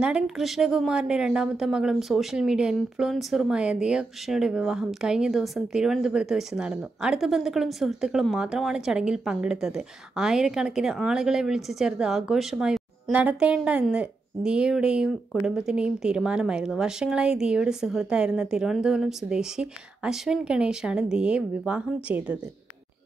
നടൻ കൃഷ്ണകുമാറിന്റെ രണ്ടാമത്തെ മകളും സോഷ്യൽ മീഡിയ ഇൻഫ്ലുവൻസറുമായ ദിയ കൃഷ്ണയുടെ വിവാഹം കഴിഞ്ഞ ദിവസം തിരുവനന്തപുരത്ത് വെച്ച് നടന്നു. അടുത്ത ബന്ധുക്കളും സുഹൃത്തുക്കളും മാത്രമാണ് ചടങ്ങിൽ പങ്കെടുത്തത്. ആയിരക്കണക്കിന് ആളുകളെ വിളിച്ചു ചേർത്ത് ആഘോഷമായി നടത്തേണ്ട എന്ന് ദിയയുടെയും കുടുംബത്തിന്റെയും തീരുമാനമായിരുന്നു. വർഷങ്ങളായി ദിയയുടെ സുഹൃത്തായിരുന്ന തിരുവനന്തപുരം സ്വദേശി അശ്വിൻ ഗണേഷാണ് ദിയയെ വിവാഹം ചെയ്തത്.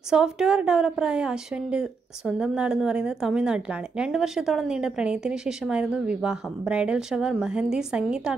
സോഫ്റ്റ്വെയർ ഡെവലപ്പറായ അശ്വിന്റെ സ്വന്തം നാടെന്ന് പറയുന്നത് തമിഴ്നാട്ടിലാണ്. രണ്ട് വർഷത്തോളം നീണ്ട പ്രണയത്തിന് ശേഷമായിരുന്നു വിവാഹം. ബ്രൈഡൽ ഷവർ മെഹന്തി സംഗീത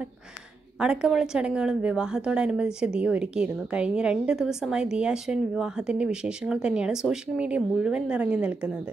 അടക്കമുള്ള ചടങ്ങുകളും വിവാഹത്തോടനുബന്ധിച്ച് ദിയ ഒരുക്കിയിരുന്നു. കഴിഞ്ഞ രണ്ട് ദിവസമായി ദിയ അശ്വിൻ വിവാഹത്തിന്റെ വിശേഷങ്ങൾ തന്നെയാണ് സോഷ്യൽ മീഡിയ മുഴുവൻ നിറഞ്ഞു നിൽക്കുന്നത്.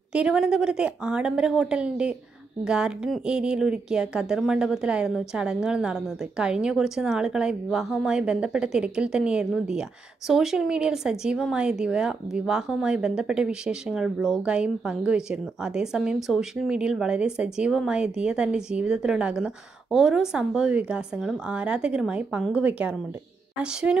തിരുവനന്തപുരത്തെ ആഡംബര ഹോട്ടലിന്റെ ഗാർഡൻ ഏരിയയിൽ ഒരുക്കിയ കതിർ മണ്ഡപത്തിലായിരുന്നു ചടങ്ങുകൾ നടന്നത്. കഴിഞ്ഞ കുറച്ച് നാളുകളായി വിവാഹവുമായി ബന്ധപ്പെട്ട തിരക്കിൽ തന്നെയായിരുന്നു ദിയ. സോഷ്യൽ മീഡിയയിൽ സജീവമായ ദിവ വിവാഹവുമായി ബന്ധപ്പെട്ട വിശേഷങ്ങൾ ബ്ലോഗായും പങ്കുവച്ചിരുന്നു. അതേസമയം സോഷ്യൽ മീഡിയയിൽ വളരെ സജീവമായ ദിയ തന്റെ ജീവിതത്തിലുണ്ടാകുന്ന ഓരോ സംഭവ വികാസങ്ങളും ആരാധകരുമായി പങ്കുവയ്ക്കാറുമുണ്ട്. അശ്വിനു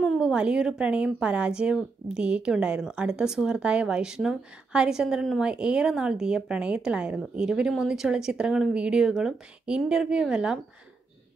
മുമ്പ് വലിയൊരു പ്രണയം പരാജയം ദിയയ്ക്കുണ്ടായിരുന്നു. അടുത്ത സുഹൃത്തായ വൈഷ്ണവ് ഹരിചന്ദ്രനുമായി ഏറെ നാൾ ദിയ പ്രണയത്തിലായിരുന്നു. ഇരുവരും ഒന്നിച്ചുള്ള ചിത്രങ്ങളും വീഡിയോകളും ഇന്റർവ്യൂവുമെല്ലാം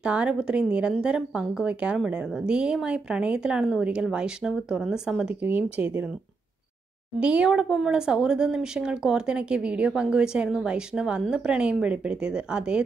താരപുത്രി നിരന്തരം പങ്കുവയ്ക്കാറുമുണ്ടായിരുന്നു ദിയയുമായി പ്രണയത്തിലാണെന്ന് ഒരിക്കൽ വൈഷ്ണവ് തുറന്ന് സമ്മതിക്കുകയും ചെയ്തിരുന്നു. ദിയയോടൊപ്പമുള്ള സൗഹൃദ നിമിഷങ്ങൾ കോർത്തിണക്കിയ വീഡിയോ പങ്കുവച്ചായിരുന്നു വൈഷ്ണവ് അന്ന് പ്രണയം വെളിപ്പെടുത്തിയത്. അതേ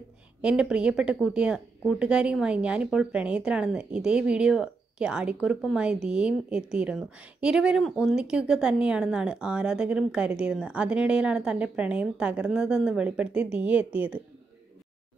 എന്റെ പ്രിയപ്പെട്ട കൂട്ടിയ കൂട്ടുകാരിയുമായി ഞാനിപ്പോൾ പ്രണയത്തിലാണെന്ന് ഇതേ വീഡിയോ ക്ക് അടിക്കുറിപ്പുമായി ദിയയും എത്തിയിരുന്നു. ഇരുവരും ഒന്നിക്കുക തന്നെയാണെന്നാണ് ആരാധകരും കരുതിയിരുന്നത്. അതിനിടയിലാണ് തന്റെ പ്രണയം തകർന്നതെന്ന് വെളിപ്പെടുത്തി ദിയ എത്തിയത്.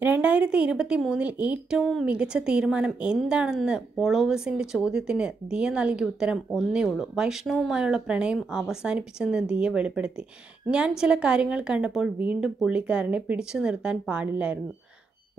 രണ്ടായിരത്തി ഇരുപത്തി മൂന്നിൽ ഏറ്റവും മികച്ച തീരുമാനം എന്താണെന്ന് ഫോളോവേഴ്സിന്റെ ചോദ്യത്തിന് ദിയ നൽകിയ ഉത്തരം ഒന്നേ ഉള്ളൂ. വൈഷ്ണവുമായുള്ള പ്രണയം അവസാനിപ്പിച്ചെന്ന് ദിയ വെളിപ്പെടുത്തി. ഞാൻ ചില കാര്യങ്ങൾ കണ്ടപ്പോൾ വീണ്ടും പുള്ളിക്കാരനെ പിടിച്ചു നിർത്താൻ പാടില്ലായിരുന്നു.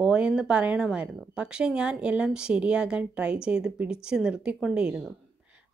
പോയെന്ന് പറയണമായിരുന്നു. പക്ഷേ ഞാൻ എല്ലാം ശരിയാകാൻ ട്രൈ ചെയ്ത് പിടിച്ച് നിർത്തിക്കൊണ്ടേയിരുന്നു.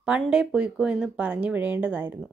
പണ്ടേ പൊയ്ക്കോ എന്ന് പറഞ്ഞു വിടേണ്ടതായിരുന്നു.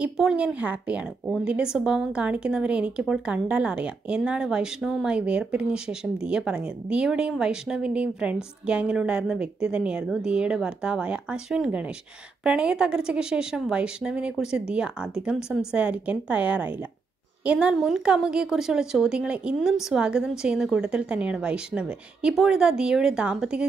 ഇപ്പോൾ ഞാൻ ഹാപ്പിയാണ്. ഓന്തിന്റെ സ്വഭാവം കാണിക്കുന്നവരെ എനിക്കിപ്പോൾ കണ്ടാൽ അറിയാം. എന്നാണ് വൈഷ്ണവുമായി വേർപിരിഞ്ഞ ശേഷം ദിയ പറഞ്ഞത്. ദിയയുടെയും വൈഷ്ണവിന്റെയും ഫ്രണ്ട്സ് ഗ്യാങ്ങിലുണ്ടായിരുന്ന വ്യക്തി തന്നെയായിരുന്നു ദിയയുടെ ഭർത്താവായ അശ്വിൻ ഗണേഷ്. പ്രണയ തകർച്ചയ്ക്ക് ശേഷം വൈഷ്ണവിനെക്കുറിച്ച് ദിയ അധികം സംസാരിക്കാൻ തയ്യാറായില്ല. എന്നാൽ മുൻ കാമുകിയെക്കുറിച്ചുള്ള ചോദ്യങ്ങളെ ഇന്നും സ്വാഗതം ചെയ്യുന്ന കൂട്ടത്തിൽ തന്നെയാണ് വൈഷ്ണവ്. ഇപ്പോഴിതാ ദിയയുടെ ദാമ്പത്തിക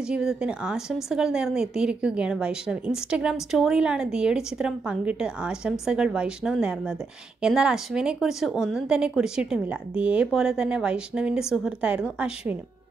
ജീവിതത്തിന് ആശംസകൾ നേർന്ന് എത്തിയിരിക്കുകയാണ് വൈഷ്ണവ്. ഇൻസ്റ്റഗ്രാം സ്റ്റോറിയിലാണ് ദിയയുടെ ചിത്രം പങ്കിട്ട് ആശംസകൾ വൈഷ്ണവ് നേർന്നത്. എന്നാൽ അശ്വിനെക്കുറിച്ച് ഒന്നും തന്നെ കുറിച്ചിട്ടുമില്ല. ദിയയെ പോലെ തന്നെ വൈഷ്ണവിന്റെ സുഹൃത്തായിരുന്നു അശ്വിനും.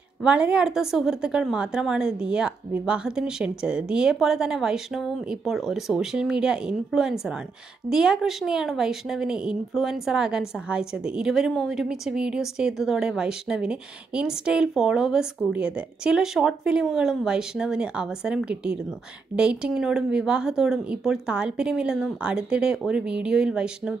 വളരെ അടുത്ത സുഹൃത്തുക്കൾ മാത്രമാണ് ദിയ വിവാഹത്തിന് ക്ഷണിച്ചത്. ദിയയെ പോലെ തന്നെ വൈഷ്ണവും ഇപ്പോൾ ഒരു സോഷ്യൽ മീഡിയ ഇൻഫ്ലുവൻസറാണ് ദിയ കൃഷ്ണയാണ് വൈഷ്ണവിനെ ഇൻഫ്ലുവൻസറാകാൻ സഹായിച്ചത്. ഇരുവരും ഒരുമിച്ച് വീഡിയോസ് ചെയ്തതോടെ വൈഷ്ണവിന് ഇൻസ്റ്റയിൽ ഫോളോവേഴ്സ് കൂടിയത്. ചില ഷോർട്ട് ഫിലിമുകളും വൈഷ്ണവിന് അവസരം കിട്ടിയിരുന്നു. ഡേറ്റിങ്ങിനോടും വിവാഹത്തോടും ഇപ്പോൾ താല്പര്യമില്ലെന്നും അടുത്തിടെ ഒരു വീഡിയോയിൽ വൈഷ്ണവ്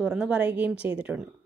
തുറന്നു പറയുകയും ചെയ്തിട്ടുണ്ട്.